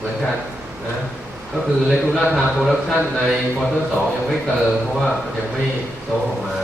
เหมือนกันนะก็คือ regular time production ใน quarter สองยังไม่เติมเพราะว่ามันยังไม่โตออกมา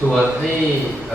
ส่วนที่อ,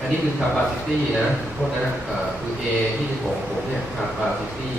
อันนี้คือ capacity นะพวกนั้นเอ่อคือ A ที่ผมผมเนี่ย capacity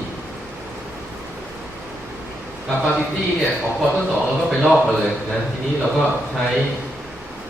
capacity เนี่ยของ quarter สองเราก็ไปลอกมาเลยนะทีนี้เราก็ใช้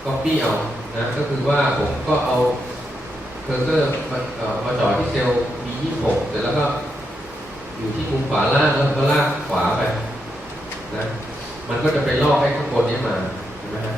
copy เอานะก็คือว่าผมก็เอาเคอร์เซอร์มาเอ่อมาจ่อที่เซลล์ B26 เสร็จแล้วก็ อยู่ที่มุมขวาล่างแล้วก็ลากขวาไปนะ มันก็จะไปลอกให้ข้างบนนี้มาเห็นไหมฮะ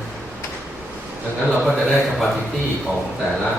ดังนั้นเราก็จะได้ capacity ของแต่ละ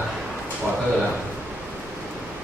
quarter แล้ว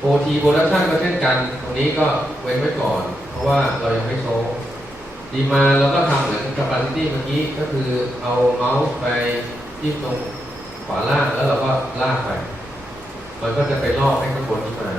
OT production ก็เช่นกัน ตรงนี้ก็เว้นไว้ก่อน เพราะว่าเรายังไม่โชว์ดีมาเราก็ทำเหมือน capacity เมื่อกี้ก็คือเอาเมาส์ไปที่ตรงขวาล่างแล้วเราก็ลากไป มันก็จะไปลอกให้ข้างบนนี้มา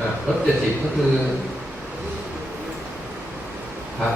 อะลด70ก็คือครับ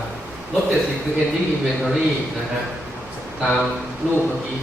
ลบเจ็ด70คือ ending inventory นะฮะตามรูปเมื่อกี้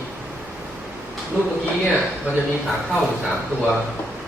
รูปเมื่อกี้เนี่ย มันจะมีขาเข้าอยู่3ตัว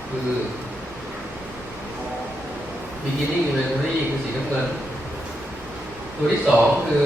คือ beginning inventory คือสีน้ำเงิน ตัวที่2คือ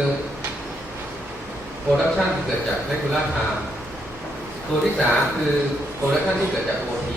production ที่เกิดจาก regular time ตัวที่3คือ production ที่เกิดจาก OT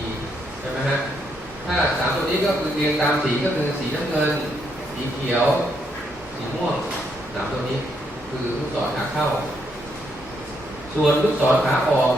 ใช่ไหมฮะ ถ้าสามตัวนี้ก็คือเรียงตามสีก็คือสีน้ำเงิน สีเขียว สีม่วงสามตัวนี้ คือลูกศรขาเข้า ส่วนลูกศรขาออก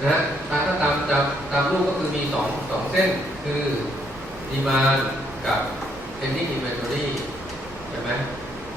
นะฮะถ้าตามตามตามรูปก็คือมีสองสองเส้นคือดีมานกับ ending inventory ใช่ไหม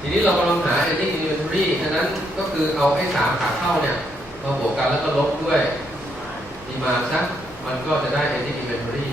ทีนี้เรากำลังหา ending inventory ฉะนั้นก็คือเอาไอ้สามขาเข้าเนี่ยมาบวกกันแล้วก็ลบด้วยดีมานซะมันก็จะได้ ending inventory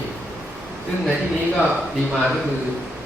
ซึ่งในที่นี้ก็ดีมาก็คือ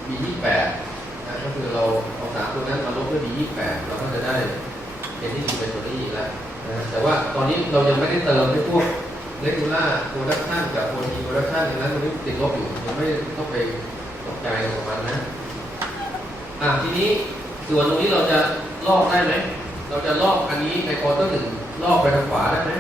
B28 นะก็คือเราเอาสามตัวนั้นมาลบด้วย B28 เราก็จะได้เป็นที่ inventory แล้วนะแต่ว่าตอนนี้เรายังไม่ได้เติมในพวก regular production กับ OT production อย่างนั้นมันยังติดลบอยู่ยังไม่ต้องไปตกใจกับมันนะอะทีนี้ส่วนตรงนี้เราจะลอกได้ไหมเราจะลอกอันนี้ในควอเตอร์หนึ่งลอกไปทางขวาได้ไหม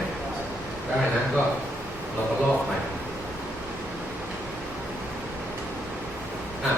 ได้นะก็เราก็ลอกไป อะ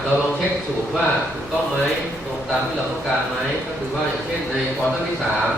เราลองเช็คสูตรว่าถูกต้องไหมตรงตามที่เราต้องการไหมก็คือว่าอย่างเช่นในควอเตอร์ที่สาม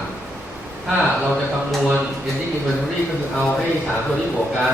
ถ้าเราจะคำนวณ ending inventory ก็คือเอาให้สามตัวนี้บวกกัน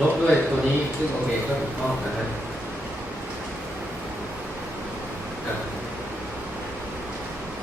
ลบด้วยตัวนี้ซึ่งโอเคก็ถูกต้องนะฮะ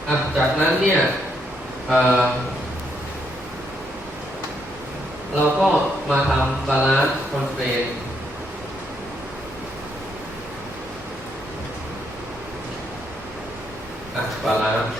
อะจากนั้นเนี่ยเเราก็มาทำ balance constraint อ่ะบาลานซ์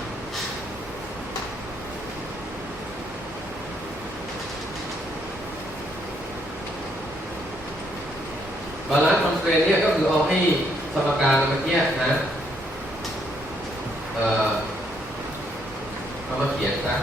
บาลานซ์คอนเทนเนี่ยก็คือเอาให้สมการเมื่อกี้นะเอ่อเอามาเขียนซะ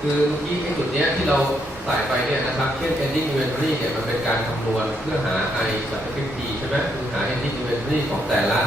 คือเมื่อกี้ไอ้จุดเนี้ยที่เราใส่ไปเนี่ยนะครับเช่น ending inventory เนี่ยมันเป็นการคำนวณเพื่อหา i กับ effect ใช่ไหมคือหา ending inventory ของแต่ละ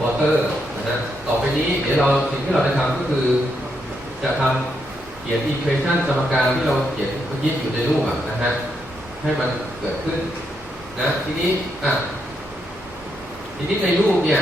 วอเตอร์ นะต่อไปนี้เดี๋ยวเราสิ่งที่เราจะทำก็คือ จะทำเขียน equation สมการที่เราเขียนเมื่อกี้อยู่ในรูปนะฮะให้มันเกิดขึ้นนะทีนี้อะทีนี้ในรูปเนี่ย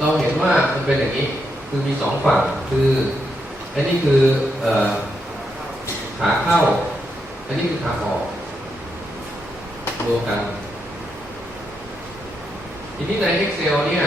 เราเห็นว่ามันเป็นอย่างนี้ คือมีสองฝั่งคืออันนี้คืออขาเข้า อันนี้คือขาออกรวมกัน ทีนี้ใน Excel เนี่ย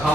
เขา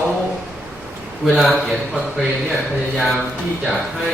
เวลาเขียนคอนเทนเนี่ยพยายามที่จะให้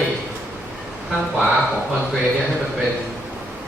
ข้างขวาของคอนเทนเนี่ยให้มันเป็น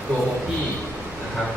ตัวคงที่นะครับ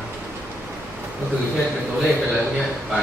ก็คือเช่นเป็นตัวเลขเป็นอะไรพวกเนี้ยไป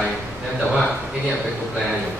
นะแต่ว่าไอ้เนี่ยเป็นตัวแปรอยู่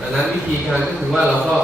ดังนั้นวิธีการก็คือว่าเราก็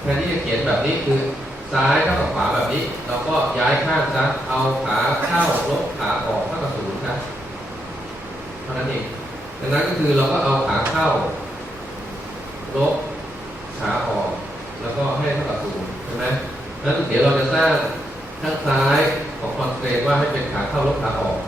แทนที่จะเขียนแบบนี้คือซ้ายเท่ากับขวาแบบนี้ เราก็ย้ายข้างซะเอาขาเข้าลบขาออกเท่ากับศูนย์ครับเท่านั้นเอง ดังนั้นก็คือเราก็เอาขาเข้า ลบขาออก แล้วก็ให้เท่ากับศูนย์ใช่ไหมนั้นเดี๋ยวเราจะสร้างข้างซ้ายของคอนเทนว่าให้เป็นขาเข้าลบขาออก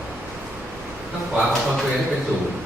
ข้างขวาของคอนเทนให้เป็นศูนย์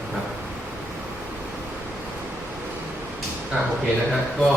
นะครับอะโอเคนะฮะก็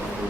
ลองดู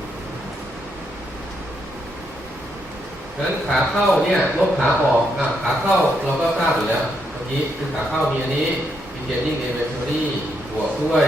งั้นขาเข้าเนี่ยลบขาออกอะขาเข้าเราก็ทราบอยู่แล้วใช่ไหมนี้คือขาเข้ามีอันนี้ beginning inventory บวกด้วย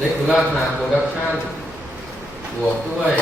regular time production บวกด้วย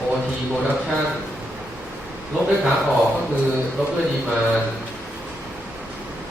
OT production ลบด้วยขาออกก็คือลบด้วยดีมา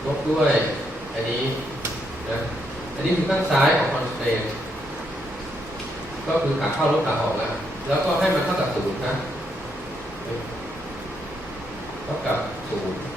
ลบด้วยอันนี้นะอันนี้คือข้างซ้ายของ constraint ก็คือขาเข้าลบขาออกแล้ว แล้วก็ให้มันเท่ากับศูนย์นะเท่ากับศูนย์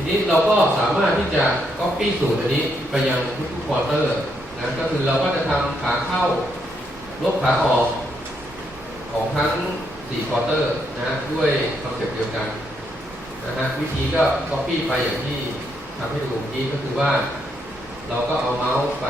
ทีนี้เราก็สามารถที่จะ copy สูตรอันนี้ไปยังทุกๆ quarter นะก็คือเราก็จะทำขาเข้าลบขาออกของทั้ง4ควอเตอร์นะฮะด้วยคอนเซ็ปต์เดียวกันนะฮะวิธีก็ copy ไปอย่างที่ทำให้ดูเมื่อกี้ก็คือว่า เราก็เอาเมาส์ไป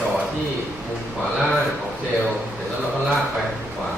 จ่อที่มุมขวาล่างของเซลล์เสร็จแล้วเราก็ลากไปขวา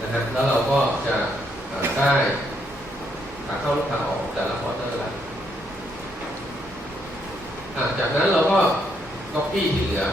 นะฮะแล้วเราก็จะได้ ขาเข้าลูกขาออกแต่ละควอเตอร์ละจากนั้นเราก็ copy ที่เหลือ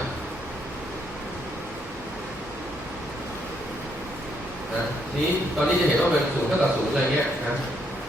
นะทีนี้ตอนนี้จะเห็นว่าเป็นศูนย์เท่ากับศูนย์อะไรเงี้ยนะ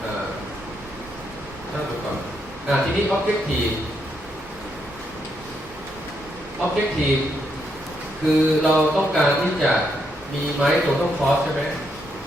อ่าตั้งดูก่อนอทีนี้ objective objective คือเราต้องการที่จะมีไม้ตัวต้องคอสใช่ไหม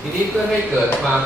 ทีนี้เพื่อให้เกิดความ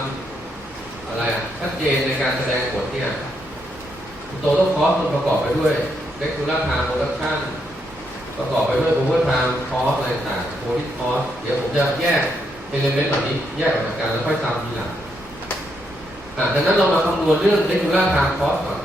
อะไรชัดเจนในการแสดงผลเนี่ยตัวต้องคอสมันประกอบไปด้วย regular time production ประกอบไปด้วย overtime cost อะไรต่าง audit cost เดี๋ยวผมจะแยกเอเลเมนต์เหล่านี้แยกออกจากกันแล้วค่อยตามทีหลังอะดังนั้นเรามาคำนวณเรื่อง regular time cost ก่อน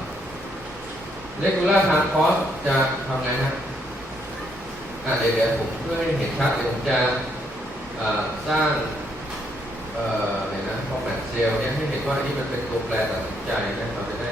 regular time cost จะทำไงฮะอะเดี๋ยวผมเพื่อให้เห็นชัดเดี๋ยวผมจะสร้าง เอ่อไรนะ format cell เนี่ยให้เห็นว่าอันนี้มันเป็นตัวแปรตัดสินใจนะเราจะได้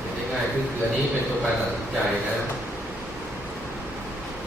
เห็นได้ง่ายขึ้นคืออันนี้เป็นตัวแปรตัดสินใจนะ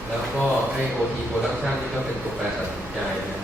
แล้วก็ให้ OT Production นี่ก็เป็นตัวแปรตัดสินใจนะ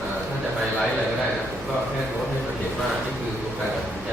อ่าถ้าจะไฮไลท์อะไรก็ได้นะผมก็แค่โน้ตให้มันเห็นว่านี่คือตัวแปรตัดสินใจ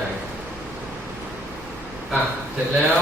อะเสร็จแล้ว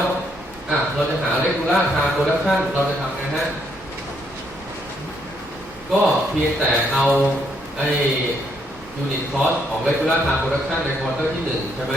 อะเราจะหา Regular Time Production เราจะทำไงฮะ ก็เพียงแต่เอาไอ้ Unit Cost ของ Regular Time Production ในควอเตอร์ที่ 1 ใช่ไหม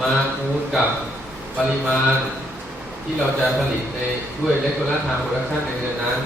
มาคูณกับปริมาณที่เราจะผลิตในด้วย regular time production ในเดือนนั้น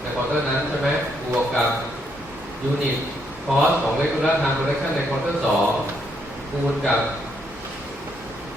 ในควอเตอร์นั้นใช่ไหมบวกกับ unit cost ของ regular time production ในควอเตอร์2คูณกับ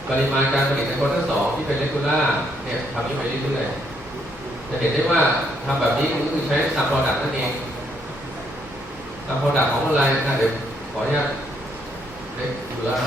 ปริมาณการผลิตในควอเตอร์2ที่เป็นเลกูล่าเนี่ยทำนี้ไปเรื่อยๆจะเห็นได้ว่าทำแบบนี้ก็คือใช้ sum product นั่นเอง sum product ของอะไรนะเดี๋ยวขออนุญาต regular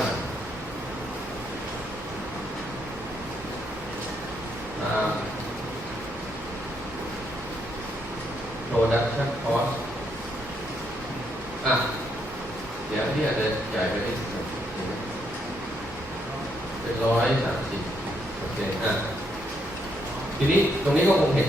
อ่า production cost อะ เดี๋ยวที่อาจจะใหญ่ไปนิดนึงเป็นร้อยสามสิบโอเคอะ ทีนี้ตรงนี้ก็คงเห็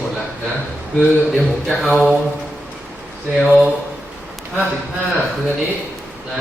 นะคือเดี๋ยวผมจะเอาเซลล์55คืออันนี้นะ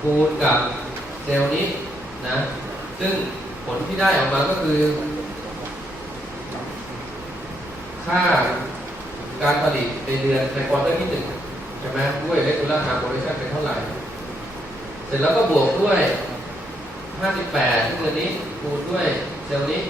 คูณกับเซลล์นี้นะซึ่งผลที่ได้ออกมาก็คือ ค่าการผลิตในเดือนในควอเตอร์ที่หนึ่งใช่ไหมด้วย regular time production เป็นเท่าไหร่ เสร็จแล้วก็บวกด้วย 58ที่เดือนนี้คูณด้วยเซลล์นี้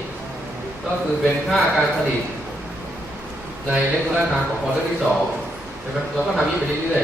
ก็คือเป็นค่าการผลิต ใน regular time ของคอเตอร์ที่สองใช่ไหมเราก็ทำนี้ไปเรื่อย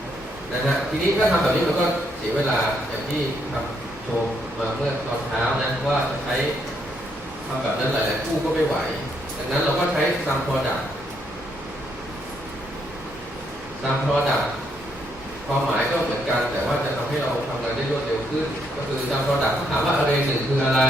ๆนะฮะทีนี้ก็ทำแบบนี้มันก็เสียเวลาอย่างที่ทำโชว์มาเมื่อตอนเช้านะว่าจะใช้ทำแบบนั้นหลายๆคู่ก็ไม่ไหว ดังนั้นเราก็ใช้ sum product sum product ความหมายก็เหมือนกัน แต่ว่าจะทำให้เราทำงานได้รวดเร็วขึ้น ก็คือ sum product ถามว่า array หนึ่งคืออะไร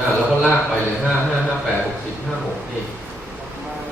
อ่าเราก็ลากไปเลยห้าห้าห้าแปดหกสิบห้าหกนี่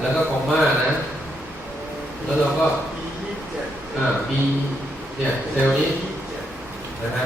แล้วก็คอมมานะ แล้วเราก็ อ่า B เนี่ยเซลล์นี้นะฮะ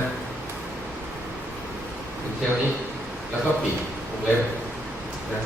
ถึงเซลล์นี้ แล้วก็ปิดวงเล็บนะ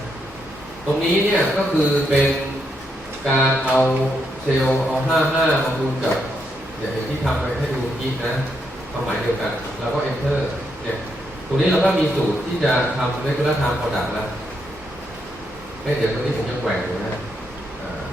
ตรงนี้เนี่ยก็คือเป็นการเอาเซลล์เอาห้าห้ามาคูณกับเดี๋ยวที่ทำไปให้ดูเมื่อกี้นะความหมายเดียวกัน แล้วก็ enter เนี่ย ตรงนี้เราก็มีสูตรที่จะทำ regular time product แล้วไม่เดี๋ยวตรงนี้ผมยังแกว่งอยู่นะอ่า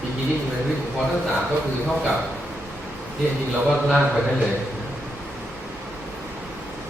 beginning inventory ของสามก็คือเท่ากับที่จริงเราก็ล่างไปได้เลย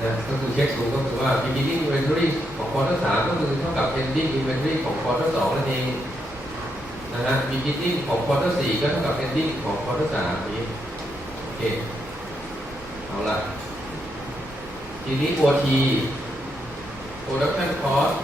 นะก็คือเช็คดูก็คือว่า beginning inventory ของ quarter สามก็คือเท่ากับ ending inventory ของ quarter สองนั่นเองนะฮะ beginning ของ quarter สี่ก็เท่ากับ ending ของ quarter สามนี้โอเคเอาละ ทีนี้โอที production cost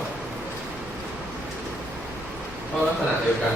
ก็ลักษณะเดียวกัน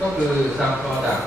ก็คือ sum product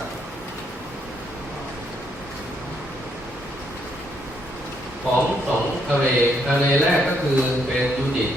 ของสองอาร์เรย์เลแรกก็คือเป็นยูนิต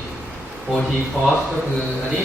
OT cost ก็คืออันนี้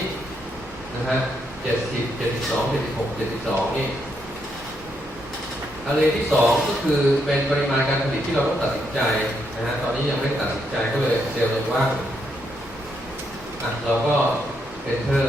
นะฮะเจ็ดสิบเจ็ดสิบสองเจ็ดสิบหกเจ็ดสิบสองนี่ อะไรที่ 2 ก็คือเป็นปริมาณการผลิตที่เราต้องตัดสินใจนะฮะตอนนี้ยังไม่ตัดสินใจก็เลยเซลล์ยังว่างอะเราก็ enter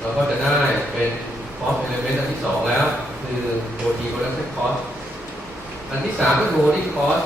เราก็จะได้เป็น cost element อันที่สองแล้ว คือ OT production cost อันที่สามก็คือ holding cost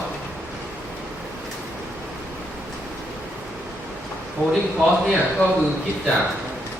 holding cost เนี่ยก็คือคิดจาก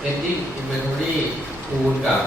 ending inventory คูณกับ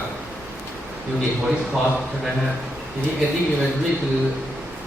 unit holding cost ใช่ไหมฮะ ทีนี้ ending inventory คือ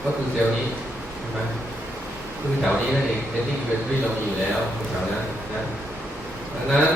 ก็คือเซลล์นี้ใช่ไหมคือแถวนี้นั่นเอง ending inventory เรามีอยู่แล้วแถวนั้นนะดังนั้น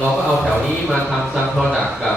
เราก็เอาแถวนี้มาทำ sum product กับ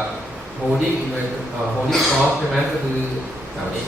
holding inventory เอ่อ holding cost ใช่ไหมก็คือแถวนี้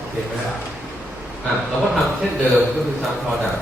โอเคไหมครับอะเราก็ทำเช่นเดิมก็คือ sum product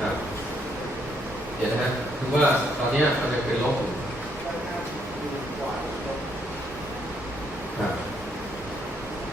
ครับเดี๋ยวนะฮะ คือว่าตอนเนี้ยมันจะเป็นลบอยู่ครับ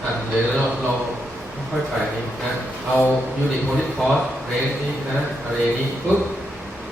อะเดี๋ยวเราเราค่อยๆไปนี่นะ เอา unit holding cost range นี้นะ array นี้ปุ๊บ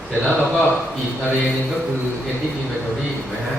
เสร็จแล้วเราก็อีก array หนึงก็คือ ending inventory ถูกไหมฮะ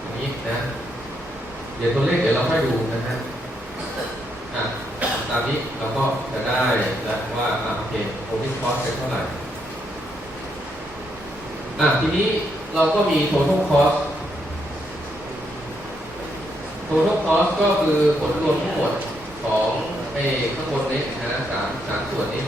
ตรงนี้นะ เดี๋ยวตัวเลขเดี๋ยวเราค่อยดูนะฮะอะตามนี้เราก็จะได้แล้วว่าอะโอเค holding cost เป็นเท่าไหร่ อะทีนี้เราก็มี total cost total cost ก็คือผลรวมทั้งหมดของไอ้ข้างบนนี้นะสามสามส่วนนี้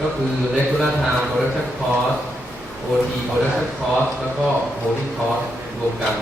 ก็คือ regular time production cost OT production cost แล้วก็ holding cost รวมกัน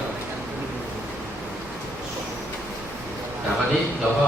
สามอันนี้เราก็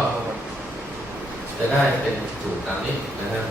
จะได้เป็นสูตรตามนี้นะฮะ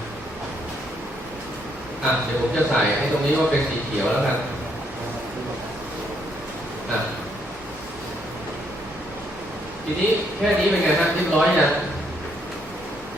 อะเดี๋ยวผมจะใส่ให้ตรงนี้ว่าเป็นสีเขียวแล้วกันอะทีนี้แค่นี้เป็นไงฮะเรียบร้อยยัง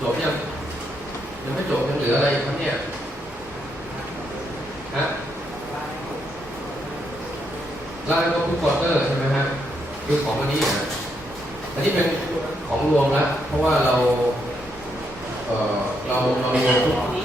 จบยังยังไม่จบยังเหลืออะไรอีกครับเนี่ยฮะไล่ก็ทุกควอเตอร์ใช่ไหมฮะคือของอันนี้นะอันนี้เป็นของรวมแล้วเพราะว่าเรา เอ่อเราเรารวมทุก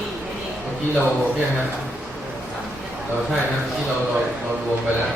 เมื่เราเนี่ยฮะเราใช่นะเมื่เราเราเรารวมไปแล้ว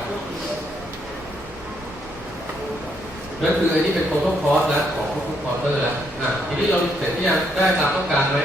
นั่นคืออันนี้เป็น total cost แล้วของทุกควอเตอร์แล้วอะทีนี้เราเสร็จที่ยังได้ตามต้องการไหม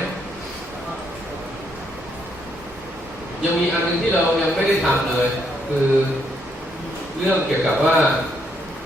ยังมีอันหนึงที่เรายังไม่ได้ทำเลย คือเรื่องเกี่ยวกับว่า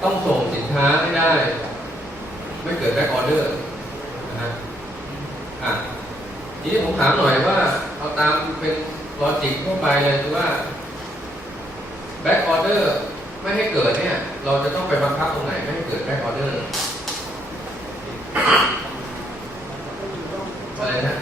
ต้องส่งสินค้าให้ได้ ไม่เกิดแบ็กออเดอร์นะฮะอะ ทีนี้ผมถามหน่อยว่าเอาตามเป็นลอจิกทั่วไปเลยคือว่า back order ไม่ให้เกิดเนี่ย เราจะต้องไปบังคับตรงไหนไม่ให้เกิด back order อะไรนะ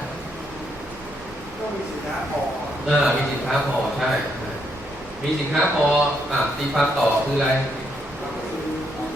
ต้องมีสินค้าพออ่ามีสินค้าพอใช่ มีสินค้าพออะตีความต่อคืออะไรเราก็คือ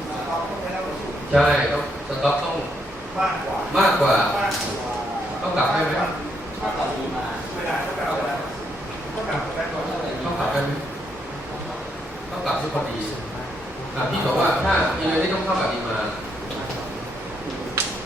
เราต้องไม่ได้ประสุใช่ต้องสต็อกต้องมากกว่ามากกว่ามากกว่า ต้องกลับได้ไหมมากกว่าดีมาไม่ได้ต้องกลับแล้วต้องกลับแค่ก่อนต้องกลับได้ไหมต้องกลับที่พอดีอะพี่บอกว่าถ้าอีเวนต์ที่ต้องเข้ากับดีมา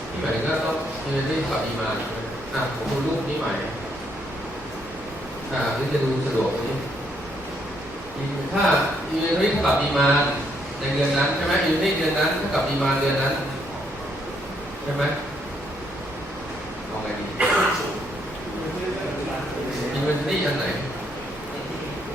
ที่หมายถึงว่าต้องอีเวนต์ที่กับดีมาอะผมดูรูปนี้ใหม่อ่าหรือจะดูสะดวกนี้ถ้าอีเวนต์ที่เท่ากับดีมาในเดือนนั้นใช่ไหมอีเวนต์เดือนนั้นเท่ากับดีมาเดือนนั้นใช่ไหมเอาไงดีอีเว นต์ที่อันไหน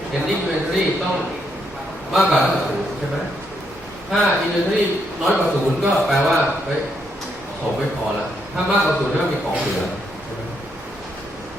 เอ็นดิ้งอีเวนต์ที่ต้องมากกว่าศูนย์ใช่ไหมถ้าอีเวนต์ที่น้อยกว่าศูนย์ก็แปลว่าเฮ้ยของไม่พอละถ้ามากกว่าศูนย์ก็มีของเหลือใช่ไหม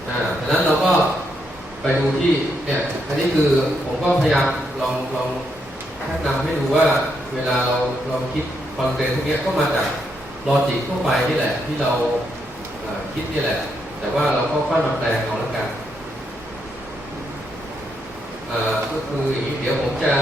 อ่าฉะนั้นเราก็ไปดูที่เนี่ยอันนี้คือผมก็พยายามลองลองแนะนำให้ดูว่าเวลาเราเราคิดคอนเทนต์พวกนี้ก็มาจากลอจิกทั่วไปนี่แหละ ที่เราคิดนี่แหละ แต่ว่าเราก็ค่อยมาแปลงเอาแล้วกัน ก็คืออย่างนี้เดี๋ยวผมจะ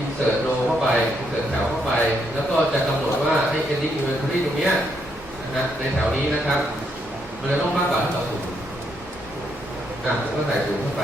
insert row เข้าไป insert แถวเข้าไป แล้วก็จะกำหนดว่าให้ ending inventory ตรงเนี้ยนะฮะในแถวนี้นะครับ มันจะต้องมากกว่าต่อศูนย์อะผมก็ใส่ศูนย์เข้าไป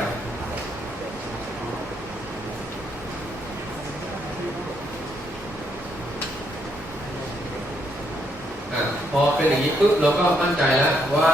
อะพอเป็นอย่างนี้ปุ๊บเราก็มั่นใจแล้วว่า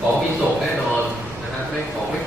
ของมีส่งแน่นอนนะฮะไม่ของไม่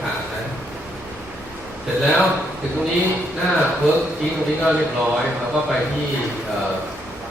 สร็จแล้วถึงตรงนี้หน้าเวิร์กกี้ตรงนี้ก็เรียบร้อยแล้วก็ไปที่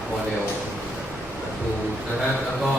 โมเดลดูนะฮะแล้วก็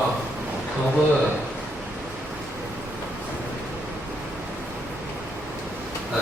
โซเวอร์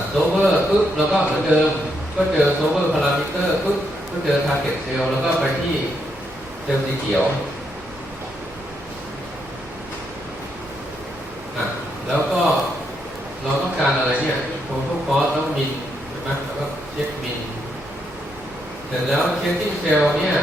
โซเวอร์ปุ๊บแล้วก็เหมือนเดิม ก็เจอโซเวอร์พารามิเตอร์ปุ๊บก็เจอ target cell แล้วก็ไปที่เซลล์สีเขียวอะแล้วก็เราต้องการอะไรเนี่ย total cost แล้วมินใช่ไหมแล้วก็เช็คมินเสร็จแล้ว checking cell เนี่ย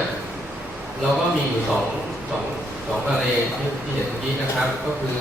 เราก็มีอยู่สองสองสองอะไรที่ที่เห็นเมื่อกี้นะครับ ก็คือ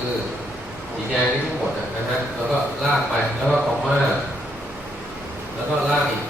สีแดงนี่ทั้งหมดนะฮะแล้วก็ลากไปแล้วก็คอมมาแล้วก็ลากอีก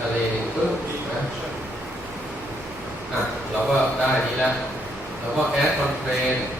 อะไรหนึ่งปึ๊บนะอะเราก็ได้นี้แล้วเราก็ add constraint เร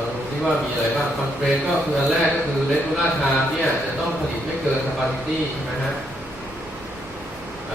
าดูที่ว่ามีอะไรบ้าง constraint ก็คืออันแรกก็คือ regular time เนี่ยจะต้องผลิตไม่เกิน capacity ใช่ไหมฮะ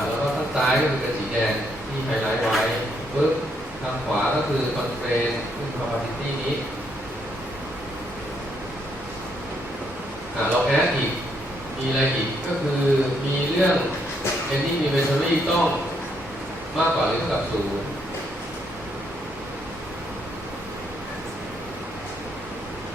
แล้วก็ข้างซ้ายก็คือเป็นสีแดงที่ไฮไลท์ไว้ปึ๊บทางขวาก็คือ constraint คือ capacity นี้เรา add อีก มีอะไรอีกก็คือมีเรื่อง ending inventory ต้องมากกว่าหรือเท่ากับศูนย์นะ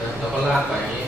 แล้วก็ลากไปนี้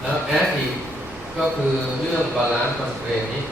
แล้วแอดอีกก็คือเรื่องบาลานซ์คอนเทรนนี้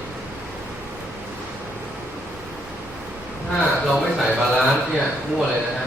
ถ้าเราไม่ใส่บาลานซ์เนี่ยมั่วเลยนะฮะ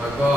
มันก็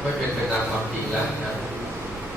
ไม่เป็นไปตามความจริงแล้วนะ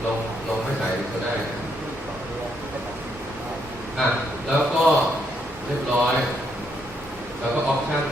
ลองลองไม่ใส่ก็ได้นะอะแล้วก็เรียบร้อย แล้วก็ออปชั่น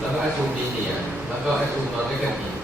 แล้วก็ไอซูมดีเนียแล้วก็ไอซูมนอนเล็กกันอีก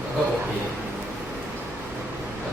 แล้วก็โอเค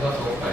แล้วก็โซไป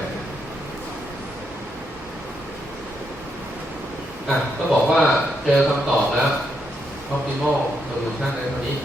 อะก็บอกว่าเจอคำตอบแล้ว optimal solution ในตัวนี้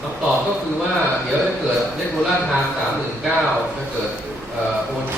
คำตอบก็คือว่าเดี๋ยวจะเกิด regular time 39,000จะเกิดเอ่อ OT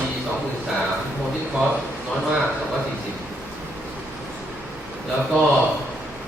23,000 holding cost น้อยมาก240 แล้วก็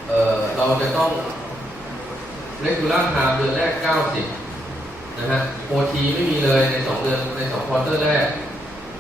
เอ่อเราจะต้อง regular time เดือนแรก 90 นะฮะ OT ไม่มีเลยใน2เดือนใน2ควอเตอร์แรก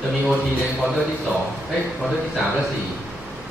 จะมี OT ในควอเตอร์ที่2เอ้ยควอเตอร์ที่3และ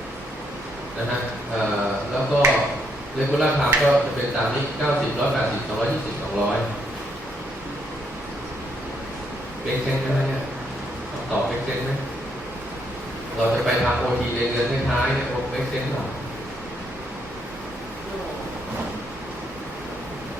4นะฮะเอ่อแล้วก็ regular time ก็จะเป็นตามนี้90 180 220 200เป็นเซนไหมเนี่ยตอบเป็นเซนไหมเราจะไปทำ OT ในเดือนท้ายๆเนี่ยโอเปเซนหรอ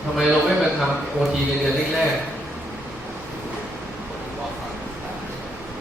ทำไมเราไม่ไปทำ OT ในเดือนแรกๆ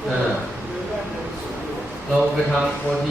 เออเราไปทำ OT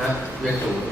นะเดือนศูนย์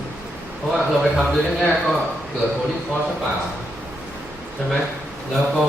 เพราะว่าเราไปทำเดือนแรกๆก็เกิดโ o ลิคอสเปล่าใช่ไหมแล้วก็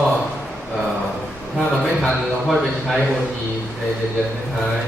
ถ้ามันไม่ทันเราค่อยไปใช้ OT ในเดือนท้าย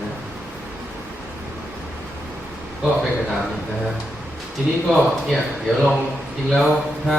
นะก็เป็นไปตานนะฮะทีนี้ก็เนี่ยเดี๋ยวลองจริงแล้วถ้า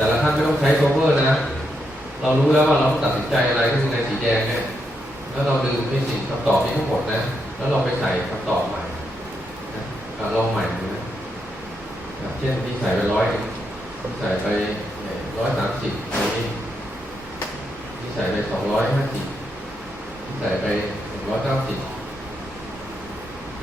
แต่ละท่านไม่ต้องใช้โซเวอร์นะ เรารู้แล้วว่าเราต้องตัดสินใจอะไรก็คือในสีแดงเนี่ย แล้วเราลืมในสิ่งคำตอบนี้ทั้งหมดนะ แล้วเราไปใส่คำตอบใหม่นะลองใหม่ดูนะอะเช่นที่ใส่ไปร้อยที่ใส่ไปร้อยสามสิบตรงนี้ที่ใส่ไปสองร้อยห้าสิบที่ใส่ไปหนึ่งร้อยเก้าสิบ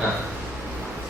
อะ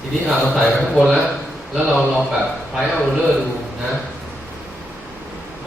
ทีนี้อะเราใส่ไปข้างบนแล้ว แล้วเราลองแบบไฟเอาเลอร์ดูนะ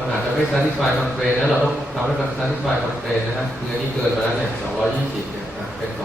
มันอาจจะไม่ satisfy constraint นะเราต้องทำให้มัน satisfy constraint นะครับคืออันนี้เกินมาแล้วเนี่ย220เนี่ยอะเป็น 210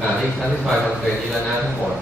อ่านี่ satisfy constraint นี้แล้วนะทั้งหมด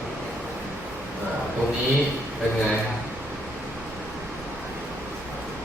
อ่าตรงนี้เป็นไง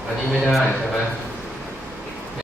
อันนี้ไม่ได้ใช่ไหม